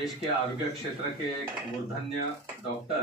देश के आरोग्य क्षेत्र के एक मूर्धन्य डॉक्टर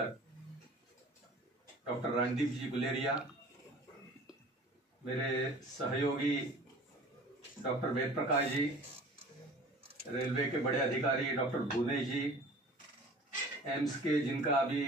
डॉक्टर रणदीप जी गुलेरिया, मेरे सहयोगी डॉक्टर वेद प्रकाश जी, रेलवे के बड़े अधिकारी डॉक्टर भुवनेश जी, एम्स के जिनका अभी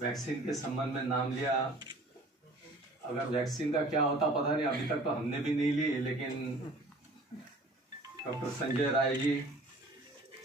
वैक्सीन के संबंध में नाम लिया। अगर वैक्सीन का क्या होता पता नहीं, अभी तक तो हमने भी नहीं ली, लेकिन डॉक्टर संजय राय जी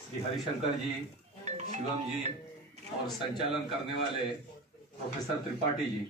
श्री हरिशंकर जी, शिवम जी और संचालन करने वाले प्रोफेसर त्रिपाठी जी।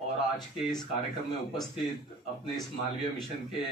और आज के इस कार्यक्रम में उपस्थित अपने इस मालवीय मिशन के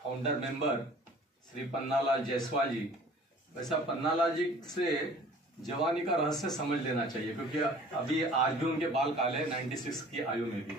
फाउंडर मेंबर श्री पन्नालाल जायसवाल जी। वैसा पन्नालाल जी से जवानी का रहस्य समझ लेना चाहिए, क्योंकि अभी आज भी उनके बाल काले 96 की आयु में भी।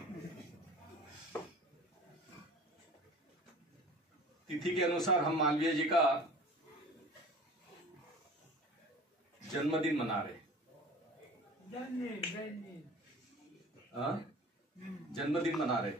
तिथि के अनुसार हम मालवीय जी का जन्मदिन मना रहे। हाँ? जन्मदिन मना रहे।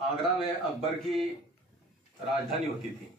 आगरा में अकबर की राजधानी होती थी।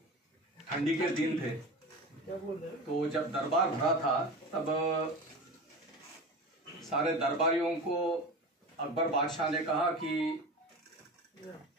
ठंडी के दिन थे। तो जब दरबार भरा था तब सारे दरबारियों को अकबर बादशाह ने कहा कि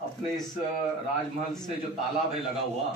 अपने इस राजमहल से जो तालाब है लगा हुआ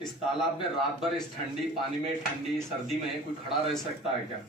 इस तालाब में रात भर इस ठंडी पानी में, ठंडी सर्दी में कोई खड़ा रह सकता है क्या?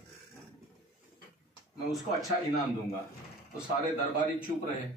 मैं उसको अच्छा इनाम दूँगा। तो सारे दरबारी चुप रहे।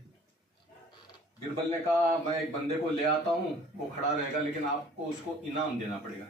बीरबल ने कहा, मैं एक बंदे को ले आता हूँ, वो खड़ा रहेगा, लेकिन आपको उसको इनाम देना पड़ेगा।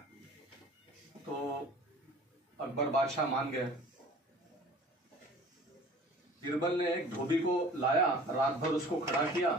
तो अकबर बादशाह मान गए। बीरबल ने एक धोबी को लाया, रात भर उसको खड़ा किया।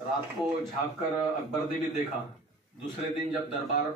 रात को झाँक कर अकबर ने भी देखा। दूसरे दिन जब दरबार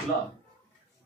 खुला,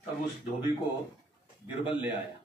तब उस धोबी को बिरबल ले आया।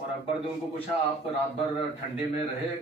और अकबर ने उनको पूछा, आप रात भर ठंडे में रहे,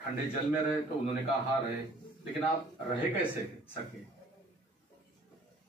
ठंडे जल में रहे? तो उन्होंने कहा हाँ रहे। लेकिन आप रहे कैसे सके?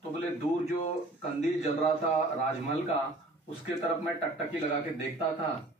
तो बोले, दूर जो कंदील जल रहा था राजमहल का, उसके तरफ़ मैं टकटकी लगा के देखता था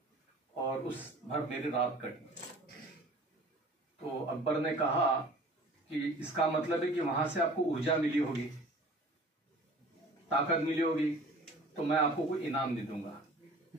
और उस भर मेरी रात कटी। तो अकबर ने कहा कि इसका मतलब है कि वहाँ से आपको ऊर्जा मिली होगी, ताकत मिली होगी तो मैं आपको कोई इनाम दे दूँगा।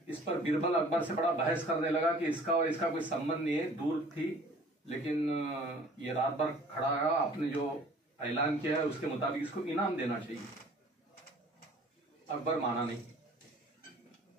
इस पर बीरबल अकबर से बड़ा बहस करने लगा कि इसका और इसका कोई संबंध नहीं है, दूर थी, लेकिन ये रात भर खड़ा रहा, आपने जो ऐलान किया है, उसके मुताबिक इसको इनाम देना चाहिए। अकबर माना नहीं।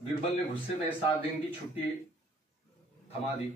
बीरबल ने गुस्से में सात दिन की छुट्टी थमा दी।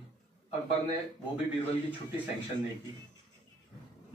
अकबर ने, वो भी बीरबल की छुट्टी सैंक्शन नहीं की।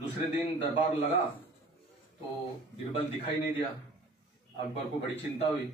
दूसरे दिन दरबार लगा तो बीरबल दिखाई नहीं दिया। अकबर को बड़ी चिंता हुई।